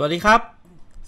สวัสดีครับ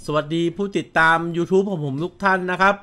สวัสดีผู้ติดตาม YouTube ของผมทุกท่านนะครับ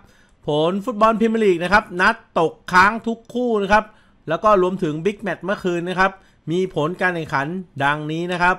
ผลฟุตบอลพรีเมียร์ลีกนะครับ นัดตกค้างทุกคู่นะครับ แล้วก็รวมถึงบิ๊กแมตช์เมื่อคืนนะครับ มีผลการแข่งขันดังนี้นะครับ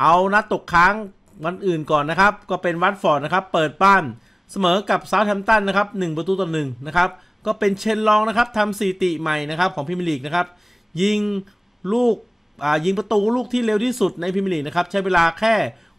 เอานัดตกค้างวันอื่นก่อนนะครับ ก็เป็นวัตฟอร์ดนะครับ เปิดบ้านเสมอกับเซาท์แฮมป์ตันนะครับ1ประตูต่อ1นะครับ ก็เป็นเชนลองนะครับทำสถิติใหม่นะครับของพรีเมียร์ลีกนะครับ ยิงลูกยิงประตูลูกที่เร็วที่สุดในพรีเมียร์ลีกนะครับ ใช้เวลาแค่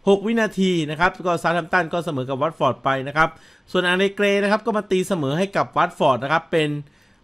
6 วินาทีนะครับก็ซา u ์แฮมตันก็เสมอกับวัตฟอร์ดไปนะครับส่วนอาร์เนเกรนะครับก็มาตีเสมอให้กับวัตฟอร์ดนะครับเป็น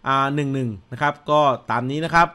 อ่าหนึ่งหนึ่งนะครับก็ตามนี้นะครับ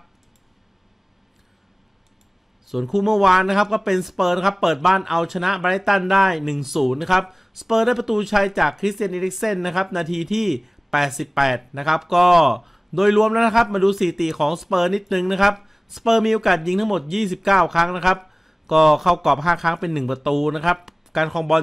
ส่วนคู่เมื่อวานนะครับก็เป็นสเปอร์นะครับเปิดบ้านเอาชนะไบรตันได้ 1-0 นะครับสเปอร์ได้ประตูชัยจากคริสเตียนอีริกเซนนะครับนาทีที่ 88 นะครับก็โดยรวมแล้วนะครับมาดูสถิติของสเปอร์นิดนึงนะครับสเปอร์มีโอกาสยิงทั้งหมด 29 ครั้งนะครับ ก็เข้ากรอบ 5 ครั้งเป็น 1 ประตูนะครับ การครองบอล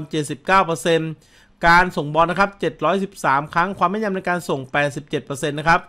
79%การส่งบอลนะครับ 713 ครั้ง ความแม่นยำในการส่ง 87%นะครับ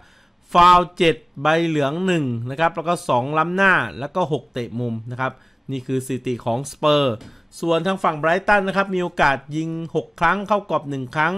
ฟาวล์7ใบเหลือง 1 นะครับ แล้วก็ 2 ล้ำหน้า แล้วก็ 6 เตะมุมนะครับ นี่คือสถิติของสเปอร์ ส่วนทางฝั่งไบรตันนะครับ มีโอกาสยิง 6 ครั้ง เข้ากรอบ 1 ครั้ง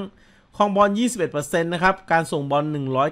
ครองบอล 21%นะครับ การส่งบอล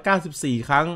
194 ครั้ง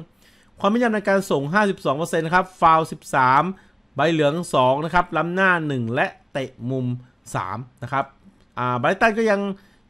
ความแม่นยำในการส่ง 52%นะครับ ฟาวล์13 ใบเหลือง2นะครับล้ำหน้า 1 และเตะมุม3นะครับอ่าไบรตันก็ยัง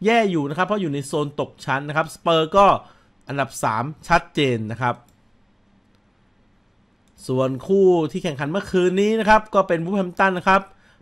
แย่อยู่นะครับ เพราะอยู่ในโซนตกชั้นนะครับสเปอร์ก็อันดับ 3 ชัดเจนนะครับ ส่วนคู่ที่แข่งขันเมื่อคืนนี้นะครับ ก็เป็นวูแฮมตันนะครับ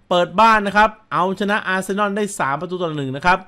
เปิดบ้านนะครับ เอาชนะอาร์เซนอลได้ 3 ประตูต่อหนึ่งนะครับ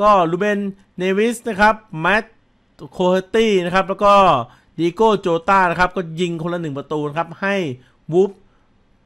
ก็ลูเบนเนวิสนะครับแมตต์โคเฮตตี้นะครับ แล้วก็ดีโก้โจตานะครับ ก็ยิงคนละหนึ่งประตูนะครับ ให้วูฟ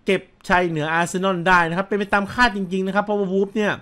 เก็บชัยเหนืออาร์เซนอลได้นะครับ เป็นไปตามคาดจริงๆนะครับ เพราะว่าวูฟเนี่ย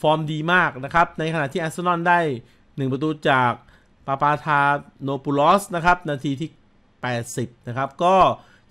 ฟอร์มดีมากนะครับ ในขณะที่อาร์เซนอลได้ 1 ประตูจากปาปาทาโนปูลอสนะครับ นาทีที่ 80 นะครับ ก็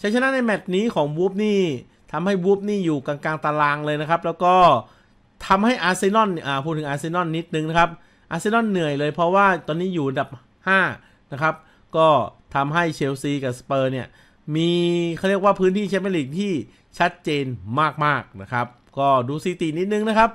ชัยชนะในแมตช์นี้ของวูฟนี่ทำให้วูฟนี่อยู่กลางๆตารางเลยนะครับ แล้วก็ทำให้อาร์เซนอลอ่าพูดถึงอาร์เซนอลนิดนึงนะครับอาร์เซนอลเหนื่อยเลยเพราะว่าตอนนี้อยู่อันดับ 5 นะครับ ก็ทำให้เชลซีกับสเปอร์เนี่ย มีเขาเรียกว่าพื้นที่แชมเปี้ยนลีกที่ชัดเจนมากๆนะครับ ก็ดูสถิตินิดนึงนะครับ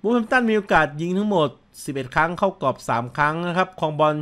บูฟแฮมตันมีโอกาสยิงทั้งหมด 11 ครั้งเข้ากรอบ 3 ครั้งนะครับครองบอล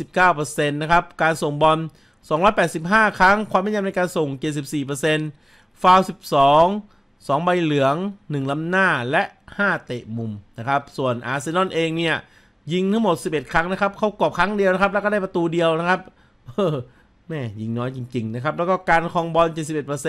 29%นะครับ การส่งบอล 285 ครั้ง ความแม่นยำในการส่ง 74%ฟาวล์12 2 ใบเหลือง 1 ล้ำหน้าและ 5 เตะมุมนะครับ ส่วนอาร์เซนอลเองเนี่ย ยิงทั้งหมด 11 ครั้งนะครับ เข้ากรอบครั้งเดียวนะครับ แล้วก็ได้ประตูเดียวนะครับ แม่ยิงน้อยจริง ๆ นะครับ แล้วก็การครองบอล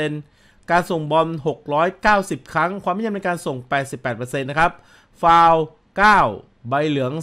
71%การส่งบอล 690 ครั้ง ความแม่นยำในการส่ง 88%นะครับ ฟาวล์9ใบเหลือง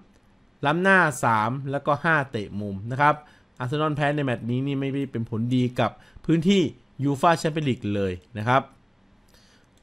3 ล้ำหน้า 3 แล้วก็ 5 เตะมุมนะครับ อาร์เซนอลแพ้ในแมตช์นี้นี่ไม่ได้เป็นผลดีกับพื้นที่ยูฟาแชมเปี้ยนลีกเลยนะครับ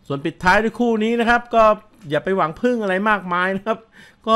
ส่วนปิดท้ายด้วยคู่นี้นะครับ ก็อย่าไปหวังพึ่งอะไรมากมายนะครับ ก็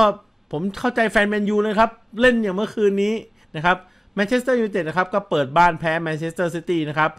ผมเข้าใจแฟนแมนยูเลยครับ เล่นอย่างเมื่อคืนนี้นะครับ แมนเชสเตอร์ยูไนเต็ดนะครับก็เปิดบ้านแพ้แมนเชสเตอร์ซิตี้นะครับ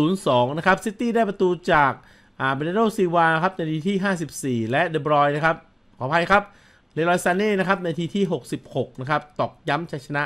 0-2 นะครับซิตี้ได้ประตูจากอ่าเบรนโดซีวาครับในทีที่ 54 และเดบรอยนะครับ ขออภัยครับเลรอยซาเน่นะครับในทีที่ 66 นะครับ ตอกย้ำชัยชนะ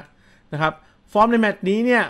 นะครับ ฟอร์มในแมตช์นี้เนี่ย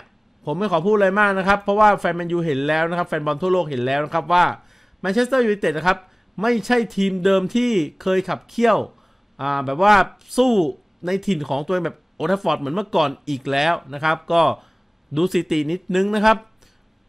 ผมไม่ขอพูดอะไรมากนะครับ เพราะว่าแฟนแมนยูเห็นแล้วนะครับ แฟนบอลทั่วโลกเห็นแล้วนะครับว่าแมนเชสเตอร์ยูไนเต็ดนะครับ ไม่ใช่ทีมเดิมที่เคยขับเคี่ยวอ่าแบบว่าสู้ในถิ่นของตัวเองแบบ โอทัฟฟอร์ดเหมือนเมื่อก่อนอีกแล้วนะครับ ก็ดูสถิตินิดนึงนะครับ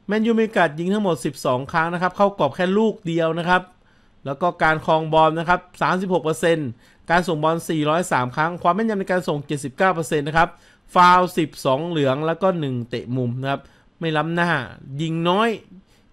แมนยูมีกาสยิงทั้งหมด 12 ครั้งนะครับ เข้ากรอบแค่ลูกเดียวนะครับ แล้วก็การครองบอลนะครับ 36%การส่งบอล 403 ครั้ง ความแม่นยำในการส่ง 79%นะครับ ฟาว12 เหลืองแล้วก็ 1 เตะมุมนะครับ ไม่ล้ำหน้า ยิงน้อย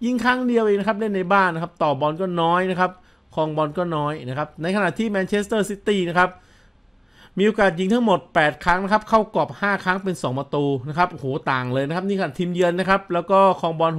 ยิงครั้งเดียวเองนะครับ เล่นในบ้านนะครับ ต่อบอลก็น้อยนะครับครองบอลก็น้อยนะครับ ในขณะที่แมนเชสเตอร์ซิตี้นะครับ มีโอกาสยิงทั้งหมด 8 ครั้งนะครับ เข้ากรอบ 5 ครั้งเป็น 2 ประตูนะครับโหต่างเลยนะครับ นี่คือทีมเยือนนะครับ แล้วก็ครองบอล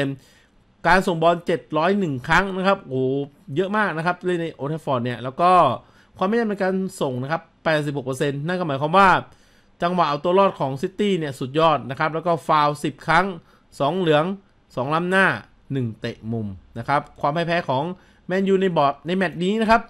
64%การส่งบอล 701 ครั้งนะครับโอ้โหเยอะมากนะครับเล่นในโอเทฟฟอร์ดเนี่ย แล้วก็ความแม่นยำในการส่งนะครับ 86%นั่นก็หมายความว่า จังหวะเอาตัวรอดของซิตี้เนี่ยสุดยอดนะครับ แล้วก็ฟาวล์10 ครั้ง 2 เหลือง 2 ล้ำหน้า 1 เตะมุมนะครับ ความพ่ายแพ้ของแมนยูในบอร์ดในแมตช์นี้นะครับ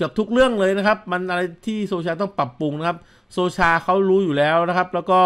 กือบทุกเรื่องเลยนะครับ มันอะไรที่โซชาต้องปรับปรุงนะครับ โซชาเขารู้อยู่แล้วนะครับ แล้วก็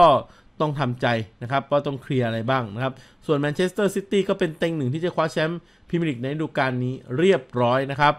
ต้องทำใจนะครับว่าต้องเคลียร์อะไรบ้างนะครับ ส่วนแมนเชสเตอร์ซิตี้ก็เป็นเต็งหนึ่งที่จะคว้าแชมป์พรีเมียร์ลีกในฤดูกาลนี้เรียบร้อยนะครับ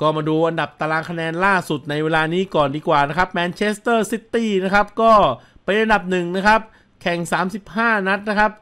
ก็มาดูอันดับตารางคะแนนล่าสุดในเวลานี้ก่อนดีกว่านะครับแมนเชสเตอร์ซิตี้นะครับก็เป็นอันดับหนึ่งนะครับ แข่ง 35 นัดนะครับ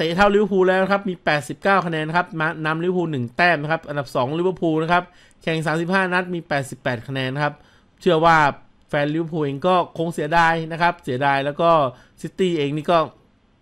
เตะเท่าลิเวอร์พูลแล้วครับมี 89 คะแนนครับมานำลิเวอร์พูล1แต้มนะครับอันดับ2ลิเวอร์พูลนะครับแข่ง 35 นัดมี 88 คะแนนครับเชื่อว่าแฟนลิเวอร์พูลเองก็คงเสียดายนะครับเสียดายแล้วก็ซิตี้เองนี่ก็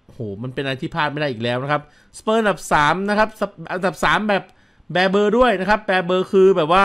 โหมันเป็นอะไรที่พลาดไม่ได้อีกแล้วนะครับสเปอร์อันดับ3นะครับอันดับ 3 แบบแบเบอร์ด้วยนะครับแบเบอร์คือแบบว่า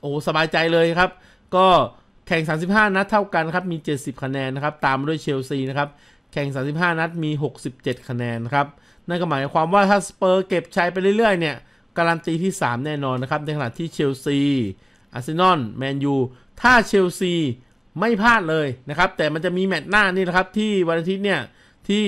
โอ้สบายใจเลยครับ ก็แข่ง 35 นัดเท่ากันครับมี 70 คะแนนนะครับตามมาด้วยเชลซีนะครับ แข่ง 35 นัดมี 67 คะแนนนะครับ นั่นก็หมายความว่าถ้าสเปอร์เก็บชัยไปเรื่อยๆ เนี่ย การันตีที่ 3 แน่นอนนะครับ ในขณะที่เชลซี อาร์เซนอล แมนยู ถ้าเชลซีไม่พลาดเลยนะครับ แต่มันจะมีแมตช์หน้านี่นะครับ ที่วันอาทิตย์เนี่ย ที่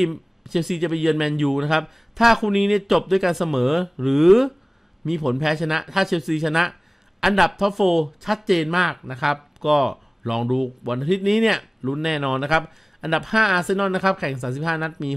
เชลซีจะไปเยือนแมนยูนะครับ ถ้าคู่นี้เนี่ยจบด้วยการเสมอ หรือมีผลแพ้ชนะ ถ้าเชลซีชนะ อันดับท็อปโฟชัดเจนมากนะครับ ก็ลองดูวันอาทิตย์นี้เนี่ยลุ้นแน่นอนนะครับ อันดับ 5 อาร์เซนอลนะครับ แข่ง 35 นัดมี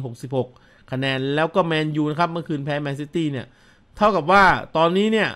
66 คะแนน แล้วก็แมนยูนะครับ เมื่อคืนแพ้แมนซิตี้เนี่ย เท่ากับว่าตอนนี้เนี่ย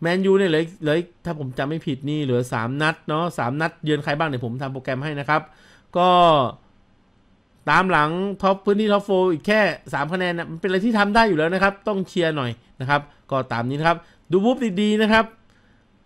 แมนยูเนี่ยเหลือเหลือถ้าผมจำไม่ผิดนี่เหลือ 3 นัดเนาะ3นัดเยือนใครบ้างเดี๋ยวผมทำโปรแกรมให้นะครับ ก็ตามหลังท็อปพื้นที่ท็อปโฟอีกแค่ 3 คะแนนนะมันเป็นอะไรที่ทำได้อยู่แล้วนะครับ ต้องเชียร์หน่อยนะครับ ก็ตามนี้นะครับ ดูวูฟดีๆนะครับ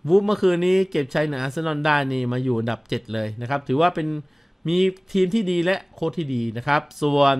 วูฟเมื่อคืนนี้เก็บชัยเหนืออาร์เซนอลได้นี่มาอยู่อันดับ 7 เลยนะครับ ถือว่าเป็น มีทีมที่ดีและโค้ชที่ดีนะครับ ส่วน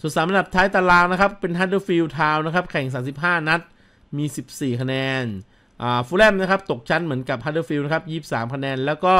ส่วนสามอันดับท้ายตารางนะครับ เป็นฮัตเดอร์ฟิลด์ทาวนะครับ แข่ง 35 นัด มี 14 คะแนนอ่าฟูลแลมนะครับ ตกชั้นเหมือนกับฮัตเดอร์ฟิลด์นะครับ 23 คะแนน แล้วก็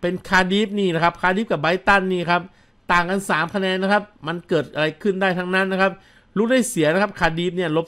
เป็นคาร์ดิฟนี่นะครับ คาร์ดิฟกับไบรตันนี่ครับ ต่างกัน 3 คะแนนนะครับ มันเกิดอะไรขึ้นได้ทั้งนั้นนะครับ ลูกได้เสียนะครับ คาร์ดิฟเนี่ยลบ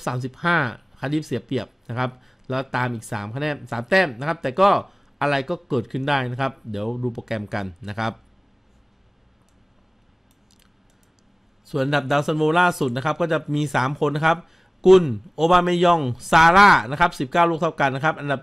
35 คาร์ดิฟเสียเปรียบนะครับ แล้วตามอีก 3 คะแนน 3 แต้มนะครับ แต่ก็ อะไรก็เกิดขึ้นได้นะครับ เดี๋ยวดูโปรแกรมกันนะครับ ส่วนอันดับดาวซันโวล่าสุดนะครับ ก็จะมี 3 คนนะครับ กุนโอบาเมยอง ซาร่านะครับ19 ลูกเท่ากันนะครับ อันดับ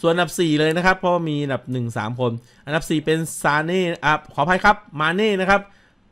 ส่วนอันดับ 4 เลยนะครับ เพราะว่ามีอันดับ 1 3 คน อันดับ 4 เป็นซาเน่อะขออภัยครับ มาเน่นะครับ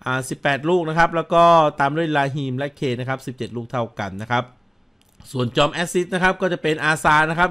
อ่า18 ลูกนะครับ แล้วก็ตามด้วยลาฮีมและเคนะครับ 17 ลูกเท่ากันนะครับ ส่วนจอมแอสซิสต์นะครับ ก็จะเป็นอาซานะครับ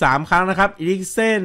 13 ครั้งนะครับ อีริกเซน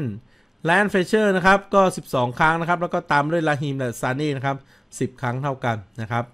แลนเฟเชอร์นะครับก็ 12 ครั้งนะครับ แล้วก็ตามด้วยลาฮีมและซาเน่นะครับ 10 ครั้งเท่ากันนะครับ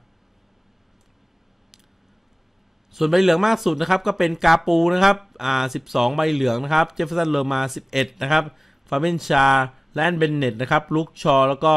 ส่วนใบเหลืองมากสุดนะครับ ก็เป็นกาปูนะครับอ่า12 ใบเหลืองนะครับ เจฟเฟอร์สันเลอมา 11 นะครับฟาเบนชาแลนเบนเน็ตนะครับลุกชอแล้วก็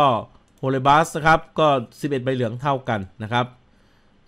โฮเลบัสนะครับก็ 11 ใบเหลืองเท่ากันนะครับ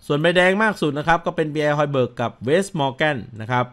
ส่วนใบแดงมากสุดนะครับ ก็เป็นเบียร์ฮอยเบิร์กกับเวสมอร์แกนนะครับ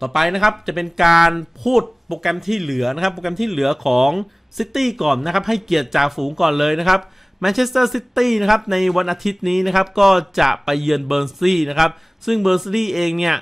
ต่อไปนะครับจะเป็นการพูดโปรแกรมที่เหลือนะครับ โปรแกรมที่เหลือของซิตี้ก่อนนะครับ ให้เกียรติจ่าฝูงก่อนเลยนะครับแมนเชสเตอร์ซิตี้นะครับในวันอาทิตย์นี้นะครับก็จะไปเยือนเบอร์ซีนะครับ ซึ่งเบอร์ซีเองเนี่ย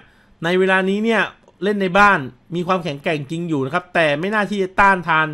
ในเวลานี้เนี่ยเล่นในบ้านมีความแข็งแกร่งจริงอยู่นะครับ แต่ไม่น่าที่จะต้านทาน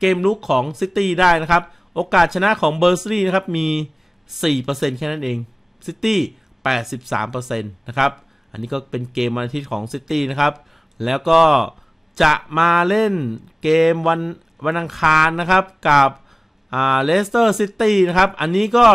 เกมลุกของซิตี้ได้นะครับ โอกาสชนะของเบอร์ซีนะครับมี 4%แค่นั้นเองซิตี้83%นะครับ อันนี้ก็เป็นเกมวันอาทิตย์ของซิตี้นะครับ แล้วก็จะมาเล่นเกมวันวันอังคารนะครับกับเลสเตอร์ซิตี้นะครับ อันนี้ก็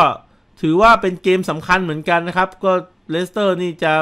ถือว่าเป็นเกมสำคัญเหมือนกันนะครับ ก็เลสเตอร์นี่จะ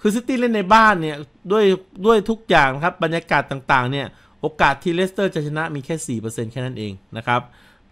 คือซิตี้เล่นในบ้านเนี่ยด้วยด้วยทุกอย่างนะครับบรรยากาศต่างๆเนี่ยโอกาสที่เลสเตอร์จะชนะมีแค่ 4%แค่นั้นเองนะครับ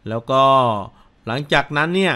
แล้วก็หลังจากนั้นเนี่ย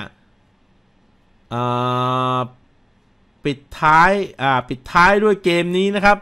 ปิดท้ายอ่าปิดท้ายด้วยเกมนี้นะครับ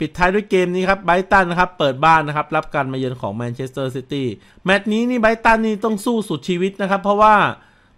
ปิดท้ายด้วยเกมนี้ครับไบรตันนะครับ เปิดบ้านนะครับ รับการมาเยือนของแมนเชสเตอร์ซิตี้แมตช์นี้นี่ไบรตันนี่ต้องสู้สุดชีวิตนะครับ เพราะว่า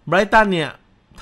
ไบรตันเนี่ย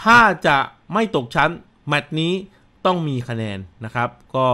ถ้าจะไม่ตกชั้นแมตช์นี้ต้องมีคะแนนนะครับ ก็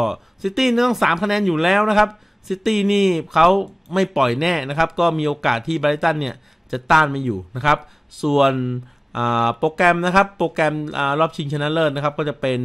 ซิตี้ต้อง 3 คะแนนอยู่แล้วนะครับซิตี้นี่เขาไม่ปล่อยแน่นะครับ ก็มีโอกาสที่ไบรตันเนี่ย จะต้านไม่อยู่นะครับ ส่วน โปรแกรมนะครับ โปรแกรมอรอบชิงชนะเลิศนะครับ ก็จะเป็น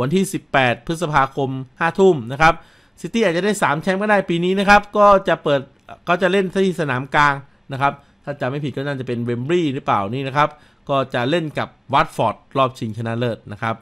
วันที่ 18 พฤษภาคม 5 ทุ่มนะครับซิตี้อาจจะได้ 3 แชมป์ก็ได้ปีนี้นะครับ ก็จะเปิดก็จะเล่นที่สนามกลางนะครับ ถ้าจำไม่ผิดก็น่าจะเป็นเวมบรีหรือเปล่านี่นะครับ ก็จะเล่นกับวัตฟอร์ดรอบชิงชนะเลิศนะครับ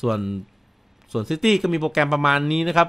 ส่วนส่วนซิตี้ก็มีโปรแกรมประมาณนี้นะครับ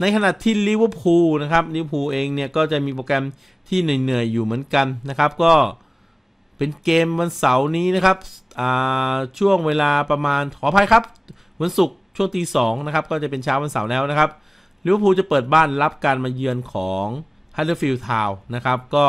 ในขณะที่ลิเวอร์พูลนะครับลิเวอร์พูลเองเนี่ยก็จะมีโปรแกรมที่เหนื่อยๆอยู่เหมือนกันนะครับ ก็ เป็นเกมวันเสาร์นี้นะครับช่วงเวลาประมาณขออภัยครับ วันศุกร์ช่วงตีสองนะครับ ก็จะเป็นเช้าวันเสาร์แล้วนะครับลิเวอร์พูลจะเปิดบ้านรับการมาเยือนของฮัตเ e อร์ฟิลด์ทาวนะครับ ก็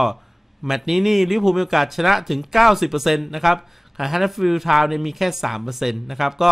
แมตช์นี้นี่ลิเวอร์พูลมีโอกาสชนะถึง 90%นะครับขณะฮัตเ e อร์ฟิลด์ทาวเนี่ยมีแค่ 3%นะครับ ก็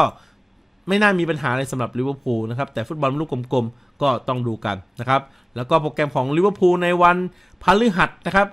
ไม่น่ามีปัญหาอะไรสำหรับลิเวอร์พูลนะครับ แต่ฟุตบอลลูกกลมๆ ก็ต้องดูกันนะครับ แล้วก็โปรแกรมของลิเวอร์พูลในวันพฤหัสนะครับ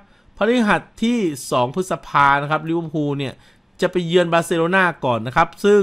ฤหัสที่ 2 พฤษภานะครับลิเวอร์พูลเนี่ยจะไปเยือนบาร์เซโลนาก่อนนะครับ ซึ่ง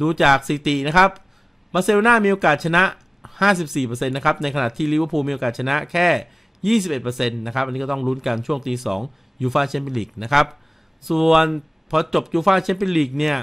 ดูจากสถิตินะครับบาร์เซโลนามีโอกาสชนะ 54%นะครับในขณะที่ลิเวอร์พูลมีโอกาสชนะแค่ 21%นะครับอันนี้ก็ต้องลุ้นกันช่วงตี2ยูฟาแชมเปี้ยนลีกนะครับส่วนพอจบยูฟาแชมเปี้ยนลีกเนี่ย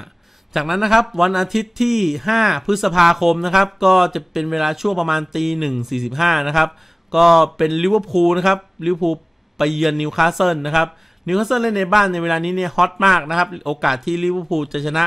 จากนั้นนะครับวันอาทิตย์ที่ 5 พฤษภาคมนะครับก็จะเป็นเวลาช่วงประมาณตีหนึ่งสี่สิบห้านะครับก็เป็นลิเวอร์พูลนะครับลิเวอร์พูล ไปเยือนนิวคาสเซิลนะครับนิวคาสเซิลเล่นในบ้านในเวลานี้เนี่ยฮอตมากนะครับ โอกาสที่ลิเวอร์พูลจะชนะ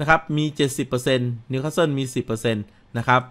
นะครับมี 70%นิวคาสเซิลมี 10%นะครับ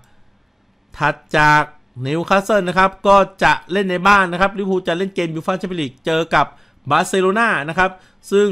ถัดจากนิวคาสเซิลนะครับก็จะเล่นในบ้านนะครับลิเวอร์พูลจะเล่นเกมยูฟ่าแชมเปี้ยนลีกเจอกับบาร์เซโลนานะครับซึ่ง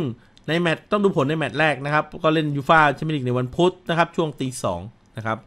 ในแมตช์ต้องดูผลในแมตช์แรกนะครับ ก็เล่นยูฟ่าแชมเปี้ยนลีกในวันพุธนะครับ ช่วงตีสองนะครับ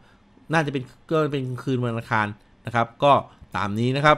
น่าจะเป็นก็เป็นคืนวันอังคารนะครับ ก็ตามนี้นะครับ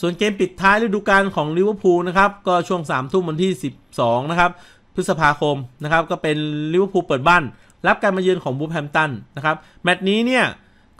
ส่วนเกมปิดท้ายฤดูกาลของลิเวอร์พูลนะครับ ก็ช่วง3ามทุ่มวันที่ 12 นะครับ พฤษภาคมนะครับ ก็เป็นลิเวอร์พูลเปิดบ้าน รับการมาเยือนของบูแฮมตันนะครับ แมตช์นี้เนี่ย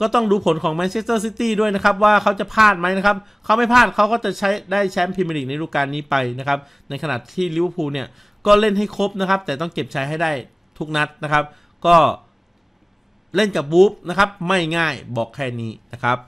ก็ต้องดูผลของแมนเชสเตอร์ซิตี้ด้วยนะครับ ว่าเขาจะพลาดไหมนะครับ เขาไม่พลาดเขาก็จะใช้ได้แชมป์พรีเมียร์ลีกในฤดูกาลนี้ไปนะครับ ในขณะที่ลิเวอร์พูลเนี่ยก็เล่นให้ครบนะครับ แต่ต้องเก็บใช้ให้ได้ทุกนัดนะครับ ก็เล่นกับบูฟนะครับไม่ง่ายบอกแค่นี้นะครับ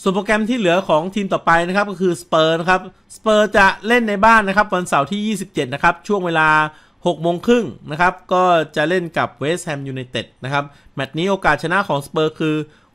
ส่วนโปรแกรมที่เหลือของทีมต่อไปนะครับก็คือสเปอร์นะครับสเปอร์จะเล่นในบ้านนะครับวันเสาร์ที่ 27 นะครับ ช่วงเวลา6โมงครึ่งนะครับ ก็จะเล่นกับเวสต์แฮมยูไนเต็ดนะครับแมตช์นี้โอกาสชนะของสเปอร์คือ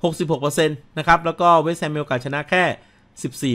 66%นะครับ แล้วก็เวสต์แฮมมีโอกาสชนะแค่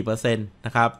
14%นะครับ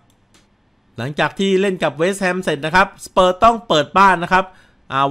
หลังจากที่เล่นกับเวสต์แฮมเสร็จนะครับสเปอร์ต้องเปิดบ้านนะครับ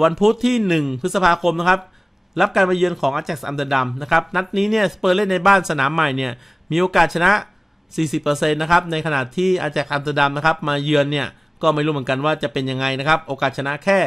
วันพุธที่ 1 พฤษภาคมนะครับรับการมาเยือนของอา a x อัมเตอร์ดัมนะครับนัดนี้เนี่ยสเปอร์เล่นในบ้านสนามใหม่เนี่ย มีโอกาสชนะ 40%นะครับในขณะที่อา a x อัมสเตอร์ดัมนะครับมาเยือนเนี่ยก็ไม่รู้เหมือนกันว่าจะเป็นยังไงนะครับ โอกาสชนะแค่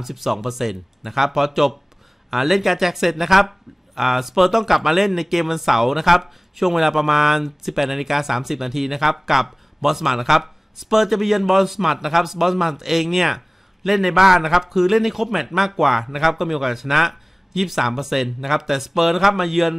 32%นะครับพอจบอเล่นการแจ็คเสร็จนะครับสเปอร์ต้องกลับมาเล่นในเกมวันเสาร์นะครับ ช่วงเวลาประมาณ 18นาฬิกา30 นาทีนะครับ กับบอลสมาร์นะครับสเปอร์จะไปเยือนบอลสมาร์นะครับบอลสมาร์เองเนี่ยเล่นในบ้านนะครับ คือเล่นในครบแมตช์มากกว่านะครับ ก็มีโอกาสชนะ 23%นะครับ แต่สเปอร์นะครับมาเยือน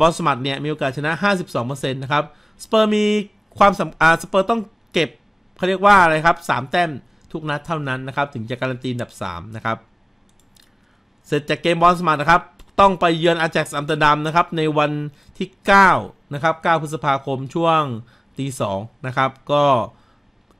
บอลสมาร์เนี่ยมีโอกาสชนะ 52%นะครับสเปอร์มีความสำอ่าสเปอร์ต้องเก็บเขาเรียกว่าอะไรครับ3แต้มทุกนัดเท่านั้นนะครับถึงจะการันตีอันดับ3นะครับเสร็จจากเกมบอลสมาร์นะครับต้องไปเยือนอา a x อัมสเตอร์ดัมนะครับในวันที่9นะครับ9พฤษภาคมช่วงตี2นะครับก็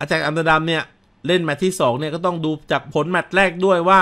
อา a x อัมสเตอร์ดัมเนี่ยเล่นแมตช์ที่2เนี่ยก็ต้องดูจากผลแมตช์แรกด้วยว่า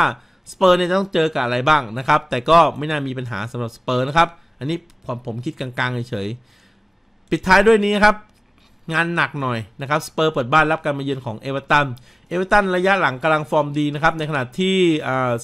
สเปอร์เนี่ยต้องเจอกับอะไรบ้างนะครับแต่ก็ไม่น่ามีปัญหาสำหรับสเปอร์นะครับ อันนี้ผมผมคิดกลางๆเฉยๆปิดท้ายด้วยนี้ครับงานหนักหน่อยนะครับสเปอร์เปิดบ้านรับการมาเยือนของเอเวอร์ตัน เอเวอร์ตันระยะหลังกำลังฟอร์มดีนะครับ ในขณะที่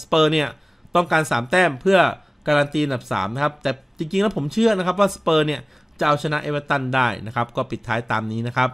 สเปอร์เนี่ยต้องการ 3 แต้มเพื่อการันตีอันดับ3นะครับ แต่จริงๆแล้วผมเชื่อนะครับว่าสเปอร์เนี่ยจะเอาชนะเอเวอร์ตันได้นะครับ ก็ปิดท้ายตามนี้นะครับ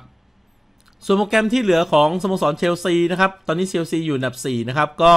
ส่วนโปรแกรมที่เหลือของสโมสรเชลซีนะครับ ตอนนี้เชลซีอยู่อันดับ4นะครับ ก็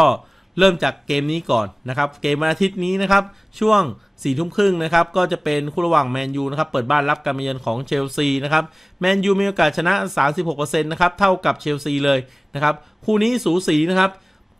เริ่มจากเกมนี้ก่อนนะครับเกมวันอาทิตย์นี้นะครับช่วง4ี่ทุ่มครึ่งนะครับก็จะเป็นคู่ระหว่างแมนยูนะครับเปิดบ้านรับการมาเยือนของเชลซีนะครับแมนยูมีโอกาสชนะ 36%นะครับเท่ากับเชลซีเลยนะครับคู่นี้สูสีนะครับ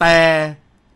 แต่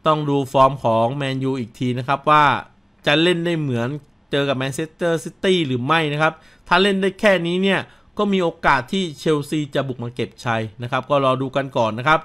ต้องดูฟอร์มของแมนยูอีกทีนะครับว่าจะเล่นได้เหมือนเจอกับแมนเชสเตอร์ซิตี้หรือไม่นะครับถ้าเล่นได้แค่นี้เนี่ยก็มีโอกาสที่เชลซีจะบุกมาเก็บชัยนะครับก็รอดูกันก่อนนะครับ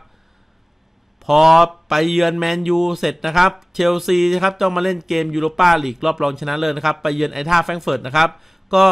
พอไปเยือนแมนยูเสร็จนะครับเชลซีนะครับต้องมาเล่นเกมยูโรปาลีกรอบรองชนะเลิศนะครับ ไปเยือนไอท่าแฟรงเฟิร์ตนะครับ ก็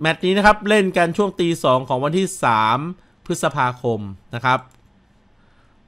แมตช์นี้นะครับเล่นกันช่วงตีสองของวันที่ 3 พฤษภาคมนะครับ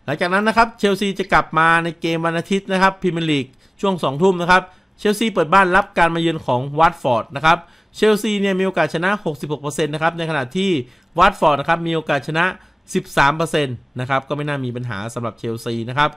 หลังจากนั้นนะครับเชลซีจะกลับมาในเกมวันอาทิตย์นะครับพรีเมียร์ลีกช่วง 2 ทุ่มนะครับเชลซีเปิดบ้านรับการมาเยือนของวัตฟอร์ดนะครับเชลซีเนี่ยมีโอกาสชนะ 66%นะครับในขณะที่วัตฟอร์ดนะครับมีโอกาสชนะ 13%นะครับ ก็ไม่น่ามีปัญหาสำหรับเชลซีนะครับ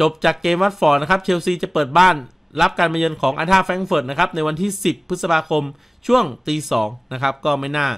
จบจากเกมวัตฟอร์ดนะครับ เชลซีจะเปิดบ้านรับการมาเยือนของอาธาแฟรงเฟิร์ตนะครับ ในวันที่ 10 พฤษภาคมช่วงตี2นะครับ ก็ไม่น่า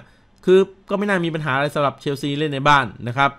คือก็ไม่น่ามีปัญหาอะไรสำหรับเชลซีเล่นในบ้านนะครับ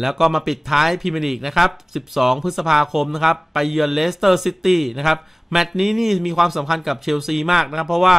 แล้วก็มาปิดท้ายพรีเมียร์ลีกนะครับ 12 พฤษภาคมนะครับ ไปเยือนเลสเตอร์ซิตี้นะครับ แมตช์นี้นี่มีความสำคัญกับเชลซีมากนะครับ เพราะว่า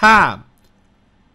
ถ้า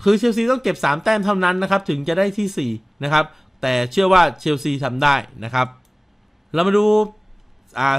คือเชลซีต้องเก็บ 3 แต้มเท่านั้นนะครับ ถึงจะได้ที่ 4 นะครับ แต่เชื่อว่าเชลซีทำได้นะครับ เรามาดู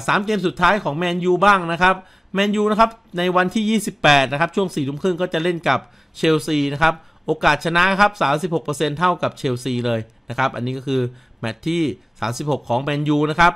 สามเกมสุดท้ายของแมนยูบ้างนะครับแมนยูนะครับในวันที่ 28 นะครับ ช่วง4ทุ่มครึ่งก็จะเล่นกับเชลซีนะครับ โอกาสชนะครับ 36%เท่ากับเชลซีเลยนะครับ อันนี้ก็คือแมตช์ที่ 36 ของแมนยูนะครับ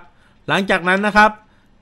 หลังจากนั้นนะครับ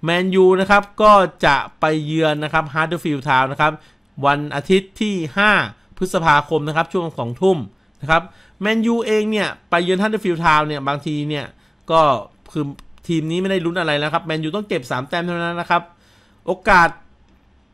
แมนยูนะครับก็จะไปเยือนนะครับฮาร์ดฟิลด์ทาวน์นะครับ วันอาทิตย์ที่ 5 พฤษภาคมนะครับช่วงสองทุ่มนะครับแมนยูเองเนี่ยไปเยือนฮาร์ดฟิลด์ทาวน์เนี่ยบางทีเนี่ยก็คือทีมนี้ไม่ได้ลุ้นอะไรแล้วครับแมนยูต้องเก็บ 3 แต้มเท่านั้นนะครับโอกาส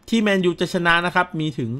ที่แมนยูจะชนะนะครับมีถึง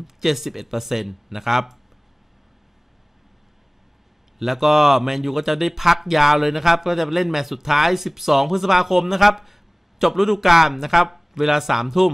71%นะครับแล้วก็แมนยูก็จะได้พักยาวเลยนะครับ ก็จะเล่นแมตช์สุดท้าย 12 พฤษภาคมนะครับ จบฤดูกาลนะครับ เวลา 3 ทุ่ม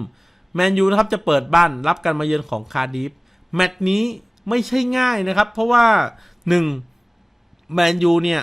แมนยูนะครับจะเปิดบ้านรับการมาเยือนของคาร์ดิฟ แมตช์นี้ไม่ใช่ง่ายนะครับ เพราะว่า 1. แมนยูเนี่ย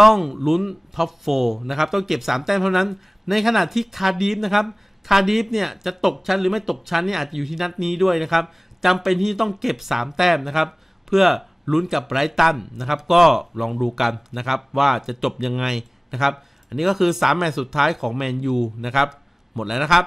ต้องลุ้นท็อปโฟนะครับ ต้องเก็บ 3 แต้มเท่านั้น ในขณะที่คาร์ดิฟนะครับ คาร์ดิฟเนี่ยจะตกชั้นหรือไม่ตกชั้นเนี่ยอาจจะอยู่ที่นัดนี้ด้วยนะครับจำเป็นที่ต้องเก็บ 3 แต้มนะครับ เพื่อลุ้นกับไบรตันนะครับ ก็ลองดูกันนะครับ ว่าจะจบยังไงนะครับ อันนี้ก็คือ 3 แมตช์สุดท้ายของแมนยูนะครับ หมดแล้วนะครับ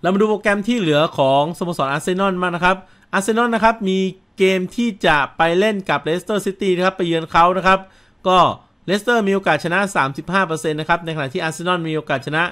เรามาดูโปรแกรมที่เหลือของสโมสรอาร์เซนอลมานะครับ อาร์เซนอลนะครับมีเกมที่จะไปเล่นกับเลสเตอร์ซิตี้นะครับไปเยือนเขานะครับ ก็เลสเตอร์มีโอกาสชนะ 35%นะครับ ในขณะที่อาร์เซนอลมีโอกาสชนะ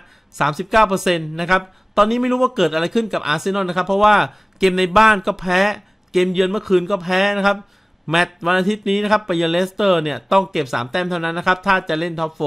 39%นะครับ ตอนนี้ไม่รู้ว่าเกิดอะไรขึ้นกับอาร์เซนอลนะครับ เพราะว่าเกมในบ้านก็แพ้ เกมเยือนเมื่อคืนก็แพ้นะครับ แมตช์วันอาทิตย์นี้นะครับไปเยือนเลสเตอร์เนี่ยต้องเก็บ 3 แต้มเท่านั้นนะครับ ถ้าจะเล่นท็อปโฟ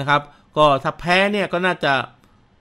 นะครับ ก็ถ้าแพ้เนี่ยก็น่าจะ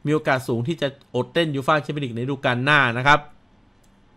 มีโอกาสสูงที่จะอดเต้นยูฟ่าแชมเปี้ยนลีกในฤดูกาลหน้านะครับ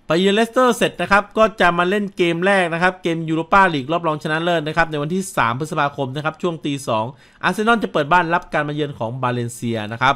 ไปเยือนเลสเตอร์เสร็จนะครับ ก็จะมาเล่นเกมแรกนะครับ เกมยูโรปาลีกรอบรองชนะเลิศนะครับ ในวันที่ 3 พฤษภาคมนะครับ ช่วงตี2อาร์เซนอลจะเปิดบ้านรับการมาเยือนของบาเลนเซียนะครับ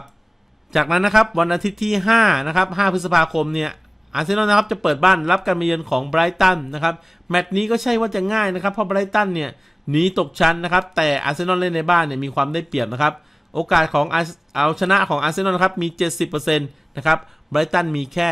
จากนั้นนะครับวันอาทิตย์ที่5นะครับ5พฤษภาคมเนี่ยอาร์เซนอลนะครับจะเปิดบ้านรับการมาเยือนของไบรตันนะครับแมตช์นี้ก็ใช่ว่าจะง่ายนะครับเพราะไบรตันเนี่ยหนีตกชั้นนะครับ แต่อาร์เซนอลเล่นในบ้านเนี่ยมีความได้เปรียบนะครับโอกาสของเอาชนะของอาร์เซนอลนะครับมี 70%นะครับไบรตันมีแค่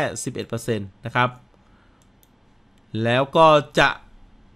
11%นะครับ แล้วก็จะ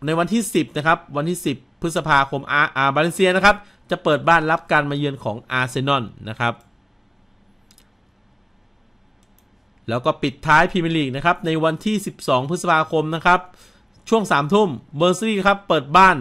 ในวันที่ 10 นะครับ วันที่ 10 พฤษภาคมอาอาบาเลนเซียนะครับ จะเปิดบ้านรับการมาเยือนของอาร์เซนอลนะครับ แล้วก็ปิดท้ายพรีเมียร์ลีกนะครับ ในวันที่ 12 พฤษภาคมนะครับ ช่วง 3 ทุ่มเบอร์ซี่ครับ เปิดบ้าน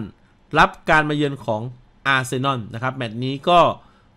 รับการมาเยือนของอาร์เซนอลนะครับ แมตช์นี้ก็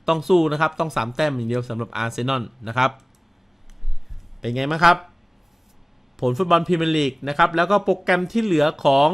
ต้องสู้นะครับ ต้อง 3 แต้มอย่างเดียวสำหรับอาร์เซนอลนะครับ เป็นไงบ้างครับ ผลฟุตบอลพรีเมียร์ลีกนะครับแล้วก็โปรแกรมที่เหลือของ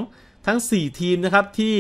ทั้ง 4 ทีมนะครับที่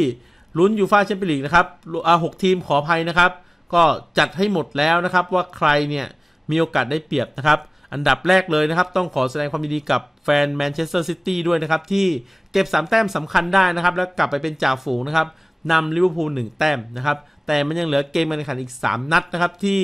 ลุ้นยูฟ่าแชมเปี้ยนลีกนะครับอ่าหกทีมขออภัยนะครับ ก็จัดให้หมดแล้วนะครับว่าใครเนี่ยมีโอกาสได้เปรียบนะครับ อันดับแรกเลยนะครับ ต้องขอแสดงความยินดีกับแฟนแมนเชสเตอร์ซิตี้ด้วยนะครับ ที่เก็บ 3 แต้มสำคัญได้นะครับ แล้วกลับไปเป็นจ่าฝูงนะครับนำลิเวอร์พูล1แต้มนะครับ แต่มันยังเหลือเกมการแข่งขันอีก 3 นัดนะครับที่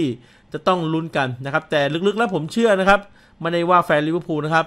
จะต้องลุ้นกันนะครับ แต่ลึกๆแล้วผมเชื่อนะครับไม่ได้ว่าแฟนลิเวอร์พูลนะครับ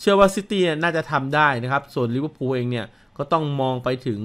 เชื่อว่าซิตี้เนี่ยน่าจะทำได้นะครับ ส่วนลิเวอร์พูลเองเนี่ยก็ต้องมองไปถึง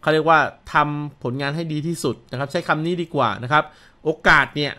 เขาเรียกว่าทำผลงานให้ดีที่สุดนะครับ ใช้คำนี้ดีกว่านะครับ โอกาสเนี่ย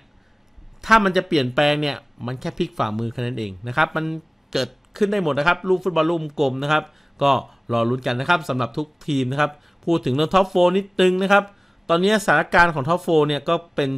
ถ้ามันจะเปลี่ยนแปลงเนี่ยมันแค่พลิกฝ่ามือแค่นั้นเองนะครับ มันเกิดขึ้นได้หมดนะครับ ลูกฟุตบอลลูกกลมนะครับ ก็รอลุ้นกันนะครับสำหรับทุกทีมนะครับ พูดถึงเรื่องท็อปโฟนิดนึงนะครับ ตอนนี้สถานการณ์ของท็อปโฟเนี่ยก็เป็น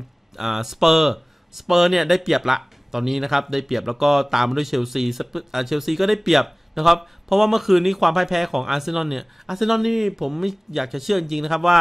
อ่าสเปอร์สเปอร์เนี่ยได้เปรียบละ ตอนนี้นะครับได้เปรียบแล้วก็ตามมาด้วยเชลซีเปอร์อ่าเชลซีก็ได้เปรียบนะครับเพราะว่าเมื่อคืนนี้ความพ่ายแพ้ของอาร์เซนอลเนี่ยอาร์เซนอลนี่ผมไม่อยากจะเชื่อจริงๆนะครับว่า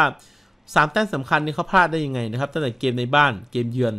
สามแต้มสำคัญนี่เขาพลาดได้ยังไงนะครับตั้งแต่เกมในบ้านเกมเยือน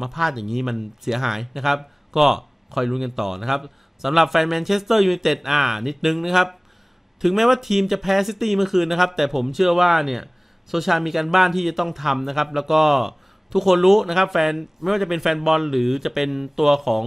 มาพลาดอย่างนี้มันเสียหายนะครับ ก็คอยลุ้นกันต่อนะครับสำหรับแฟนแมนเชสเตอร์ยูไนเต็ดอ่านิดนึงนะครับ ถึงแม้ว่าทีมจะแพ้ซิตี้เมื่อคืนนะครับ แต่ผมเชื่อว่าเนี่ยโซชามีการบ้านที่จะต้องทำนะครับ แล้วก็ ทุกคนรู้นะครับแฟนไม่ว่าจะเป็นแฟนบอลหรือจะเป็นตัวของ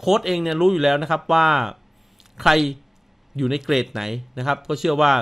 โค้ชเองเนี่ยรู้อยู่แล้วนะครับว่าใครอยู่ในเกรดไหนนะครับ ก็เชื่อว่า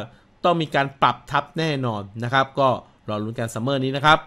ต้องมีการปรับทับแน่นอนนะครับ ก็รอลุ้นกันซัมเมอร์นี้นะครับ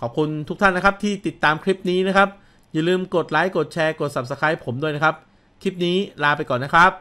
ขอบคุณทุกท่านนะครับที่ติดตามคลิปนี้นะครับ อย่าลืมกดไลค์กดแชร์กด Subscribe ผมด้วยนะครับ คลิปนี้ลาไปก่อนนะครับ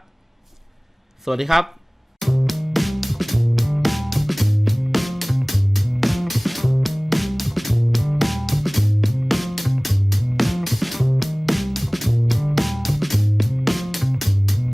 สวัสดีครับ